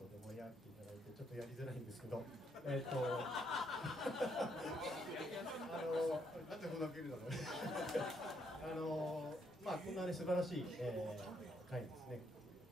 後で盛り上がっていただいてちょっとやりづらいんですけど えっ、ー、とあのなんでこんな受けるだあのまあこんなね素晴らしい、えー、会ですね、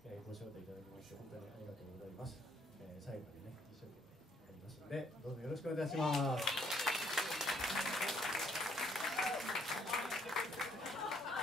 えー、ご招待いただきまして本当にありがとうございます、えー、最後までね一生懸命やりますのでどうぞよろしくお願いします、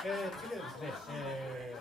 えー、次はですね、え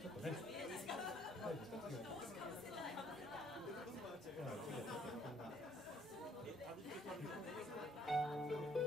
ー、ちょっとね。え、旅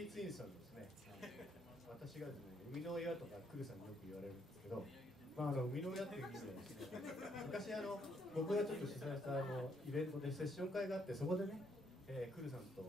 ストロベリーツインさんですね、私がですね、海の親とかクルさんによく言われるんですけど、まああの海の親っていう意味でですね、昔あの、僕がちょっと主催したあのイベントでセッション会があって、そこでね、えー、クルさんと、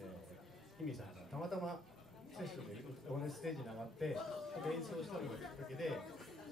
えー、ヒミさんがたまたまセッションで同じステージに上がって演奏したのがきっかけで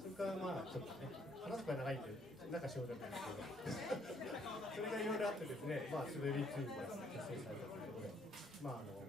それからまあちょっとね話す場合長いんで中小でもいいんですけどそれがいろいろあってですねまあ滑りツインが結成されたということでまああの、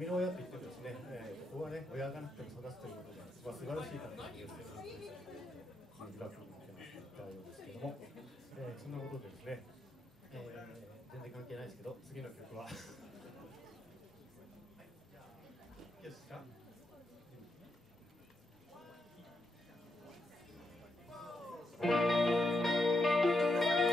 生みの親って言ってもですね、えー、ここはね親がなくても育つということで、まあ、素晴らしい方がいるんですけどグラフになっていたようですけども、えー、そんなことでですね、えー、全然関係ないですけど次の曲は。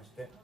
Namaste.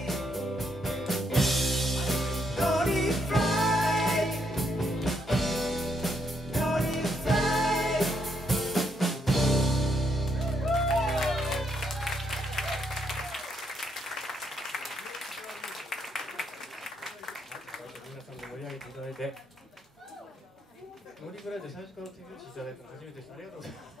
で最初から手拍子いただいたの初めてです。ありがとうございます。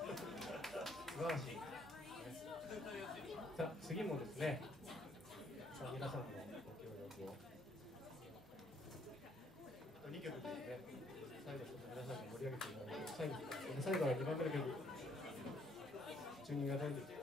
素晴らしい。さあ、次もですね、さあ皆さんのご協力を。あと2曲ですね、最後ちょっと皆さんに盛り上げていただいて、最後、最後は2番目の曲、チューニングが大事です。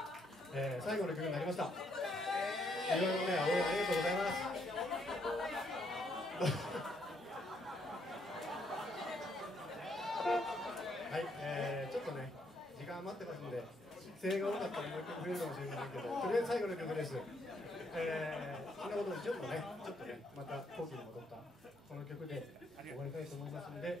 たいと思いますので、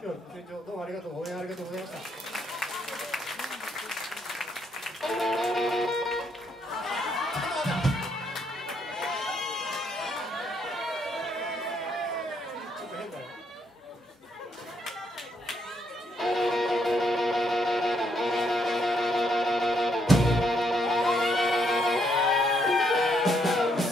今日、店長、どうもありがとう、応援ありがとうございました。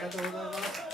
りがとうございます。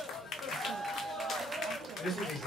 嬉しいです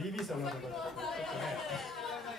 BB さんの方々ちょっとね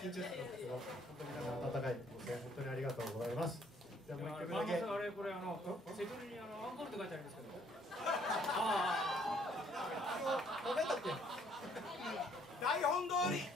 緊張してたんですけど本当になん温かいご声本当にありがとうございますじゃあもう一曲だけあれこれあのセトリにあのアンコールって書いてありますけどああ食べたっけ台本通り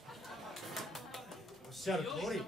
おっしゃる通り